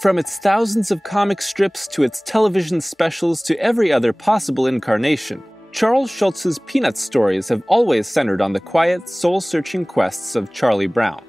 From its thousands of comic strips to its television specials to every other possible incarnation, Charles Schulz's Peanuts stories have always centered on the quiet, soul searching quests of Charlie Brown.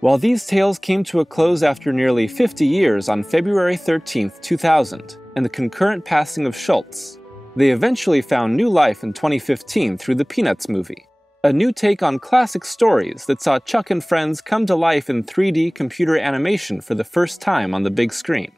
While these tales came to a close after nearly 50 years on February 13, 2000, and the concurrent passing of Schulz, they eventually found new life in 2015 through the Peanuts movie, a new take on classic stories that saw Chuck and friends come to life in 3D computer animation for the first time on the big screen.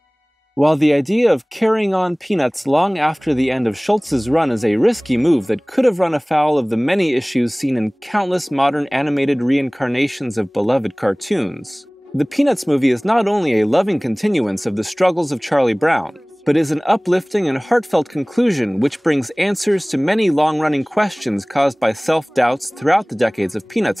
While the idea of carrying on Peanuts long after the end of Schulz's run is a risky move that could have run afoul of the many issues seen in countless modern animated reincarnations of beloved cartoons, the Peanuts movie is not only a loving continuance of the struggles of Charlie Brown, but is an uplifting and heartfelt conclusion which brings answers to many long running questions caused by self doubts throughout the decades of Peanuts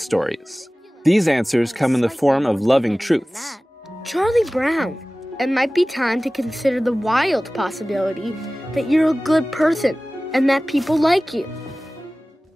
stories. These answers come in the form of loving truths. Charlie Brown, it might be time to consider the wild possibility that you're a good person and that people like you.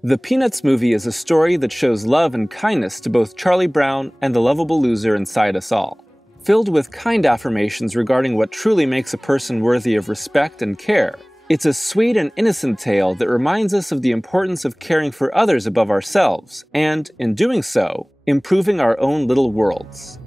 The Peanuts movie is a story that shows love and kindness to both Charlie Brown and the lovable loser inside us all. Filled with kind affirmations regarding what truly makes a person worthy of respect and care, it's a sweet and innocent tale that reminds us of the importance of caring for others above ourselves, and, in doing so, improving our own little worlds.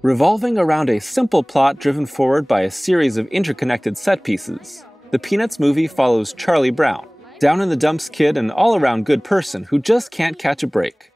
Revolving around a simple plot driven forward by a series of interconnected set pieces, the Peanuts movie follows Charlie Brown, down in the dumps kid and all around good person who just can't catch a break.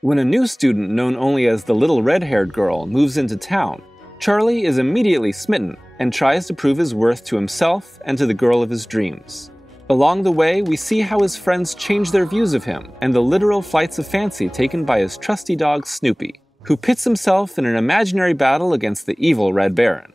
When a new student known only as the little red haired girl moves into town, Charlie is immediately smitten and tries to prove his worth to himself and to the girl of his dreams. Along the way, we see how his friends change their views of him and the literal flights of fancy taken by his trusty dog Snoopy who pits himself in an imaginary battle against the evil Red Baron.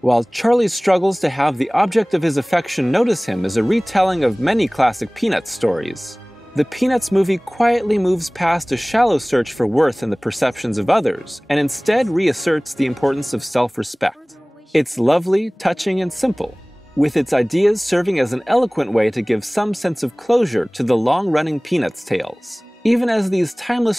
While Charlie struggles to have the object of his affection notice him is a retelling of many classic Peanuts stories, the Peanuts movie quietly moves past a shallow search for worth in the perceptions of others and instead reasserts the importance of self respect. It's lovely, touching, and simple, with its ideas serving as an eloquent way to give some sense of closure to the long running Peanuts tales even as these timeless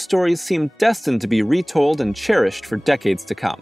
stories seem destined to be retold and cherished for decades to come.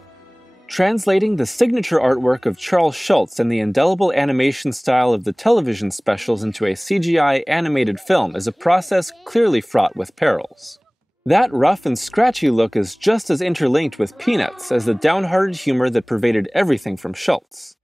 Translating the signature artwork of Charles Schulz and the indelible animation style of the television specials into a CGI animated film is a process clearly fraught with perils. That rough and scratchy look is just as interlinked with Peanuts as the downhearted humor that pervaded everything from Schulz.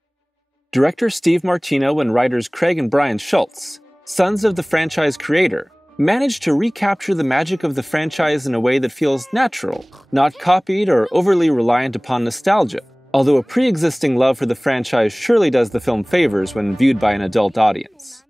Director Steve Martino and writers Craig and Bryan Schulz, sons of the franchise creator, managed to recapture the magic of the franchise in a way that feels natural, not copied or overly reliant upon nostalgia. Although a pre existing love for the franchise surely does the film favors when viewed by an adult audience.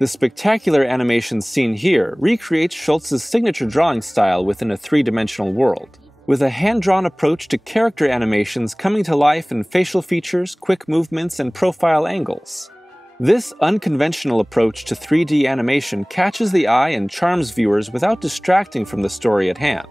The spectacular animation seen here recreates Schulz's signature drawing style within a three dimensional world, with a hand drawn approach to character animations coming to life in facial features, quick movements, and profile angles. This unconventional approach to 3D animation catches the eye and charms viewers without distracting from the story at hand.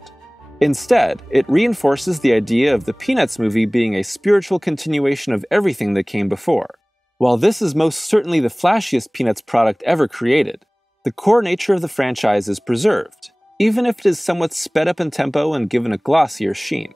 Instead, it reinforces the idea of the Peanuts movie being a spiritual continuation of everything that came before. While this is most certainly the flashiest Peanuts product ever created, the core nature of the franchise is preserved, even if it is somewhat sped up in tempo and given a glossier sheen.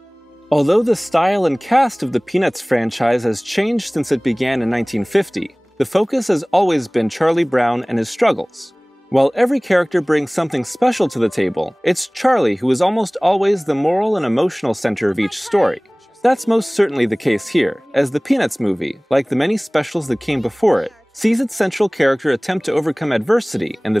Although the style and cast of the Peanuts franchise has changed since it began in 1950, the focus has always been Charlie Brown and his struggles. While every character brings something special to the table, it's Charlie who is almost always the moral and emotional center of each story. That's most certainly the case here, as the Peanuts movie, like the many specials that came before it, sees its central character attempt to overcome adversity and the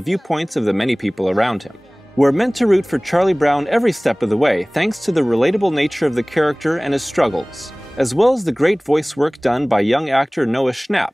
viewpoints of the many people around him. We're meant to root for Charlie Brown every step of the way, thanks to the relatable nature of the character and his struggles, as well as the great voice work done by young actor Noah Schnapp,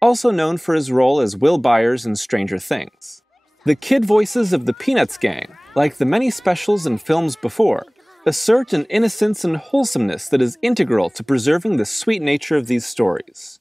also known for his role as Will Byers in Stranger Things. The kid voices of the Peanuts gang, like the many specials and films before, assert an innocence and wholesomeness that is integral to preserving the sweet nature of these stories.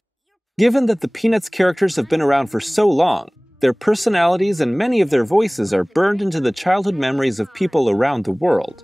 Given that the Peanuts characters have been around for so long, their personalities and many of their voices are burned into the childhood memories of people around the world.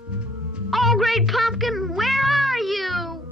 Oh, Great Pumpkin, where are you?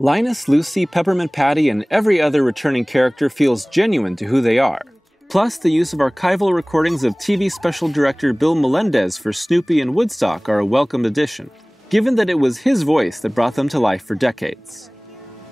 Linus, Lucy, Peppermint Patty, and every other returning character feels genuine to who they are. Plus, the use of archival recordings of TV special director Bill Melendez for Snoopy and Woodstock are a welcome addition. given that it was his voice that brought them to life for decades.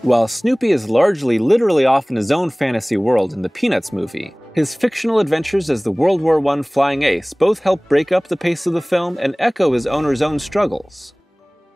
While Snoopy is largely literally off in his own fantasy world in the Peanuts movie, his fictional adventures as the World War I flying ace both help break up the pace of the film and echo his owner's own struggles.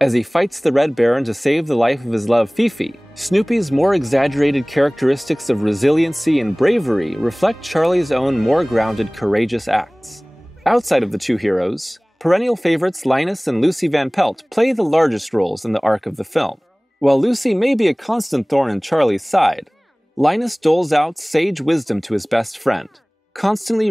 As he fights the Red Baron to save the life of his love Fifi, Snoopy's more exaggerated characteristics of resiliency and bravery reflect Charlie's own more grounded, courageous acts. Outside of the two heroes, perennial favorites Linus and Lucy Van Pelt play the largest roles in the arc of the film. While Lucy may be a constant thorn in Charlie's side, Linus doles out sage wisdom to his best friend, constantly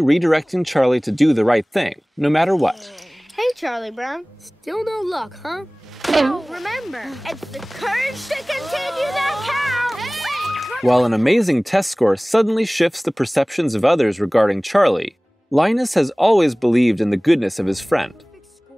redirecting Charlie to do the right thing, no matter what. Hey, Charlie Brown. Still no luck, huh? Oh, remember, it's the courage to continue that counts! While an amazing test score suddenly shifts the perceptions of others regarding Charlie, Linus has always believed in the goodness of his friend.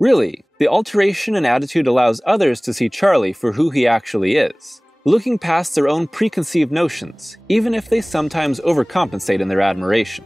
Really, the alteration in attitude allows others to see Charlie for who he actually is looking past their own preconceived notions, even if they sometimes overcompensate in their admiration.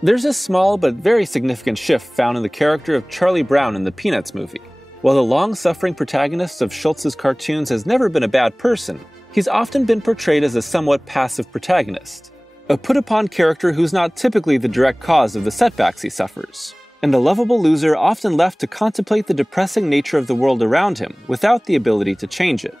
There's a small but very significant shift found in the character of Charlie Brown in the Peanuts movie. While the long suffering protagonist of Schulz's cartoons has never been a bad person, he's often been portrayed as a somewhat passive protagonist, a put upon character who's not typically the direct cause of the setbacks he suffers, and a lovable loser often left to contemplate the depressing nature of the world around him without the ability to change it.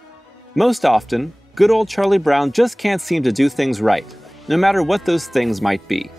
Most often, good old Charlie Brown just can't seem to do things right, no matter what those things might be.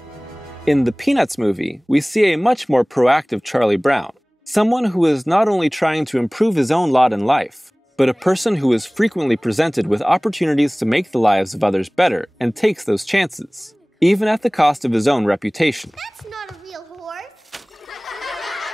In the Peanuts movie, we see a much more proactive Charlie Brown, someone who is not only trying to improve his own lot in life, but a person who is frequently presented with opportunities to make the lives of others better and takes those chances, even at the cost of his own reputation. That's not a real horse.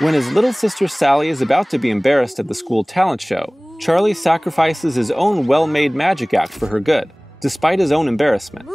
When his little sister Sally is about to be embarrassed at the school talent show, Charlie sacrifices his own well made magic act for her good, despite his own embarrassment.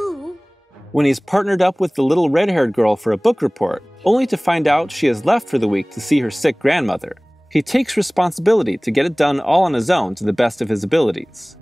When he's partnered up with the little red haired girl for a book report, only to find out she has left for the week to see her sick grandmother, he takes responsibility to get it done all on his own to the best of his abilities.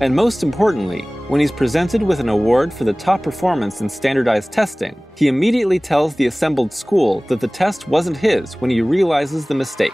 And most importantly, when he's presented with an award for the top performance in standardized testing, he immediately tells the assembled school that the test wasn't his when he realizes the mistake.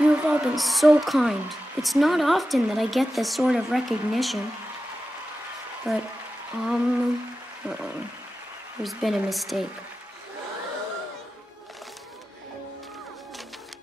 You have all been so kind. It's not often that I get this sort of recognition. But, um, uh-uh. there's been a mistake.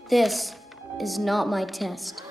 This is not my test.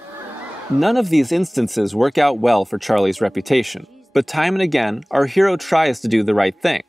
None of these instances work out well for Charlie's reputation, but time and again, our hero tries to do the right thing.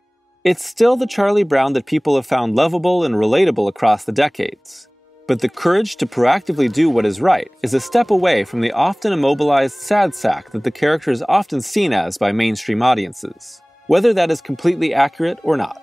It's still the Charlie Brown that people have found lovable and relatable across the decades. But the courage to proactively do what is right is a step away from the often immobilized sad sack that the character is often seen as by mainstream audiences, whether that is completely accurate or not.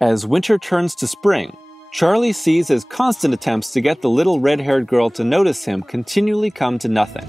As winter turns to spring, Charlie sees his constant attempts to get the little red haired girl to notice him continually come to nothing.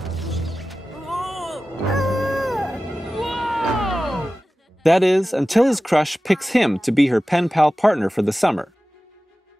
That is, until his crush picks him to be her pen pal partner for the summer.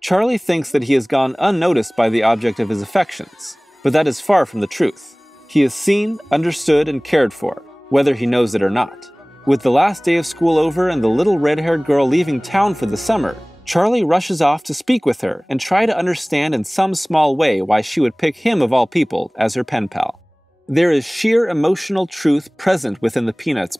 Charlie thinks that he has gone unnoticed by the object of his affections, but that is far from the truth. He is seen, understood, and cared for, whether he knows it or not. With the last day of school over and the little red haired girl leaving town for the summer, Charlie rushes off to speak with her and try to understand in some small way why she would pick him of all people as her pen pal. There is sheer emotional truth present within the Peanuts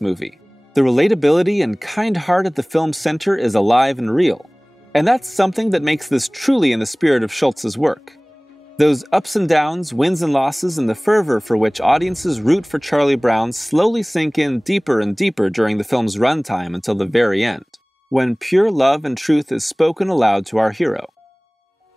movie. The relatability and kind heart at the film's center is alive and real. And that's something that makes this truly in the spirit of Schulz's work. Those ups and downs, wins and losses, and the fervor for which audiences root for Charlie Brown slowly sink in deeper and deeper during the film's runtime until the very end, when pure love and truth is spoken aloud to our hero.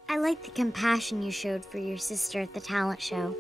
I like the compassion you showed for your sister at the talent show,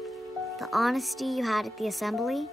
the honesty you had at the assembly,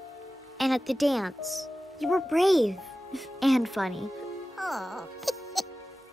and at the dance. You were brave and funny. Oh.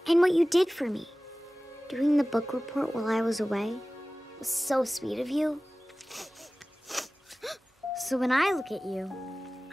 and what you did for me, doing the book report while I was away, was so sweet of you. So when I look at you,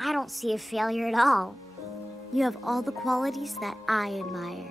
I don't see a failure at all. You have all the qualities that I admire.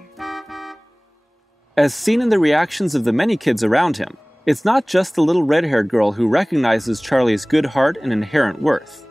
As seen in the reactions of the many kids around him, it's not just the little red haired girl who recognizes Charlie's good heart and inherent worth.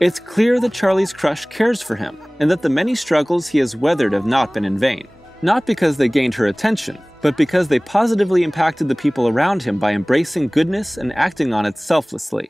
It's clear that Charlie's crush cares for him, and that the many struggles he has weathered have not been in vain. Not because they gained her attention, but because they positively impacted the people around him by embracing goodness and acting on it selflessly.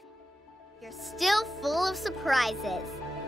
You're still full of surprises.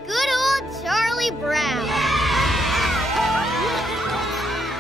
Good old Charlie Brown.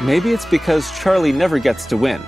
Maybe it's because Charlie never gets to win.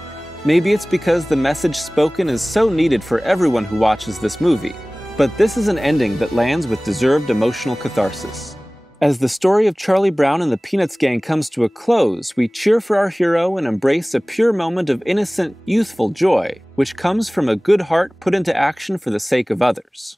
Maybe it's because the message spoken is so needed for everyone who watches this movie. But this is an ending that lands with deserved emotional catharsis. As the story of Charlie Brown and the Peanuts gang comes to a close, we cheer for our hero and embrace a pure moment of innocent, youthful joy, which comes from a good heart put into action for the sake of others.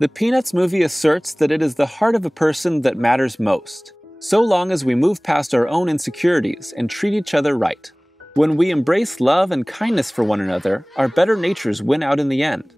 The Peanuts movie asserts that it is the heart of a person that matters most, so long as we move past our own insecurities and treat each other right. When we embrace love and kindness for one another, our better natures win out in the end.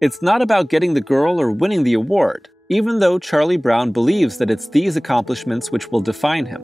It's not about getting the girl or winning the award, even though Charlie Brown believes that it's these accomplishments which will define him.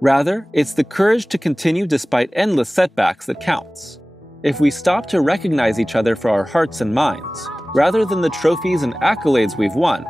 Rather, it's the courage to continue despite endless setbacks that counts. If we stop to recognize each other for our hearts and minds, rather than the trophies and accolades we've won,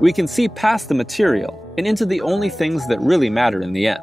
we can see past the material and into the only things that really matter in the end.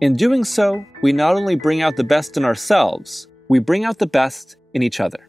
In doing so, we not only bring out the best in ourselves, we bring out the best in each other.